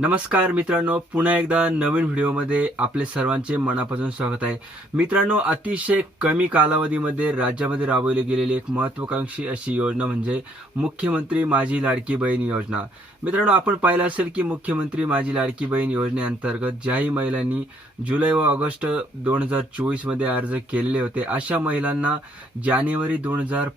नमस्कार मित्रांनो पुन्हा एकदा नवीन व्हिडिओमध्ये आपले सर्वांचे मनापासून स्वागत आहे. मित्रांनो अतिशय कमी कालावधीमध्ये राज्यामध्ये राबवली गेलेली एक महत्वाकांक्षी अशी योजना म्हणजे मुख्यमंत्री माझी लाडकी बहीण योजना. मित्रांनो आपण पाहिलं असेल की मुख्यमंत्री माझी लाडकी बहीण योजनेअंतर्गत ज्याही महिलांनी जुलै व ऑगस्ट दोन हजार चोवीसमध्ये अर्ज केलेले होते अशा महिलांना जानेवारी दोन हजार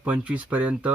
पंचवीसपर्यंत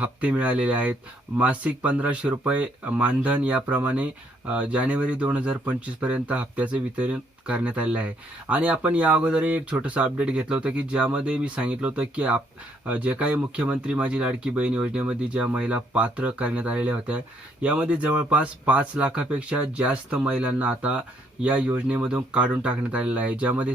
हप्ते मिळालेले आहेत. मासिक पंधराशे रुपये मानधन याप्रमाणे जानेवारी दोन हजार पंचवीसपर्यंत हप्त्याचं हप्त्याचे वितरण करण्यात आलेलं आहे. आणि आपण या अगोदर एक छोटंसं अपडेट घेतलं होतं की ज्यामध्ये मी सांगितलं होतं की आप जे काही मुख्यमंत्री माझी लाडकी बहीण योजनेमध्ये ज्या महिला पात्र करण्यात आलेल्या होत्या यामध्ये जवळपास पाच लाखापेक्षा जास्त महिलांना आता या योजनेमधून काढून टाकण्यात आलेलं आहे. ज्यामध्ये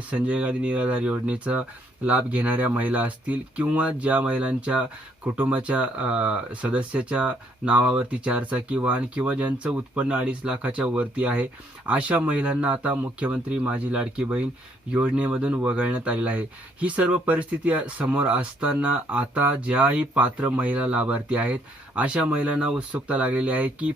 संजय गांधी निराधार योजनेचा लाभ घेणाऱ्या महिला असतील किंवा ज्या महिलांच्या कुटुंबाच्या सदस्याच्या नावावरती चारचाकी वाहन किंवा ज्यांचं उत्पन्न अडीच लाखाच्या वरती आहे अशा महिलांना आता मुख्यमंत्री माझी लाडकी बहीण योजनेमधून वगळण्यात आलेला आहे. ही सर्व परिस्थिती समोर असताना आता ज्याही पात्र महिला लाभार्थी आहेत अशा महिलांना उत्सुकता लागलेली आहे की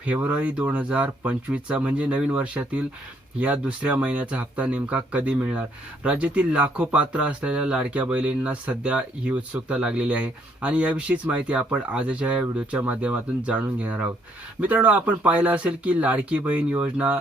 फेब्रुवारी दोन हजार पंचवीसचा म्हणजे नवीन वर्षातील या दुसऱ्या महिन्याचा हप्ता नेमका कधी मिळणार? राज्यातील लाखो पात्र असलेल्या लाडक्या बहिणींना सध्या ही उत्सुकता लागलेली आहे. आणि याविषयीच माहिती आपण आजच्या या व्हिडिओच्या माध्यमातून जाणून घेणार आहोत. मित्रांनो आपण पाहिलं असेल की लाडकी बहीण योजना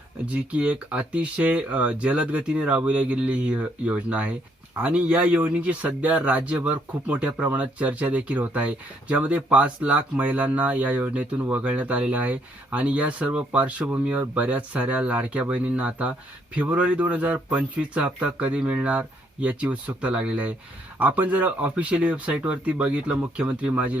जी की एक अतिशय जलद गतीने राबवली गेलेली ही योजना आहे. आणि या योजनेची सध्या राज्यभर खूप मोठ्या प्रमाणात चर्चा देखील होत आहे. ज्यामध्ये पाच लाख महिलांना या योजनेतून वगळण्यात आलेलं आहे. आणि या सर्व पार्श्वभूमीवर बऱ्याच साऱ्या लाडक्या बहिणींना आता फेब्रुवारी दोन हजार पंचवीसचा हप्ता कधी मिळणार? याची उत्सुकता लागलेली आहे. आपण जर ऑफिशियली वेबसाईटवरती बघितलं मुख्यमंत्री माझी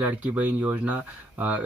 लाडकी बहीण योजना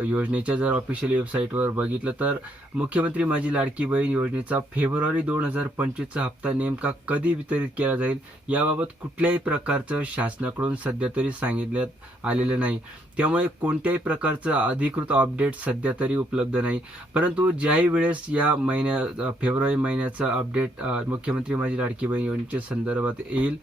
योजनेच्या जर ऑफिशियली वेबसाईटवर बघितलं तर मुख्यमंत्री माझी लाडकी बहीण योजनेचा फेब्रुवारी दोन हजार पंचवीसचा हप्ता नेमका कधी वितरित केला जाईल याबाबत कुठल्याही प्रकारचं शासनाकडून सध्या तरी सांगितण्यात आलेलं नाही. त्यामुळे कोणत्याही प्रकारचं अधिकृत अपडेट सध्या तरी उपलब्ध नाही. परंतु ज्याही वेळेस या महिन्या फेब्रुवारी महिन्याचा अपडेट मुख्यमंत्री माझी लाडकी बहीण योजनेच्या संदर्भात येईल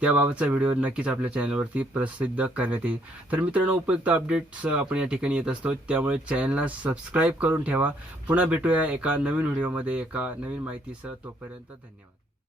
त्याबाबतचा व्हिडिओ नक्कीच आपल्या चॅनलवरती प्रसिद्ध करण्यात येईल. तर मित्रांनो उपयुक्त अपडेट्स आपण या ठिकाणी येत असतो. त्यामुळे चॅनलला सबस्क्राईब करून ठेवा. पुन्हा भेटूया एका नवीन व्हिडिओमध्ये एका नवीन माहितीसह. तोपर्यंत धन्यवाद.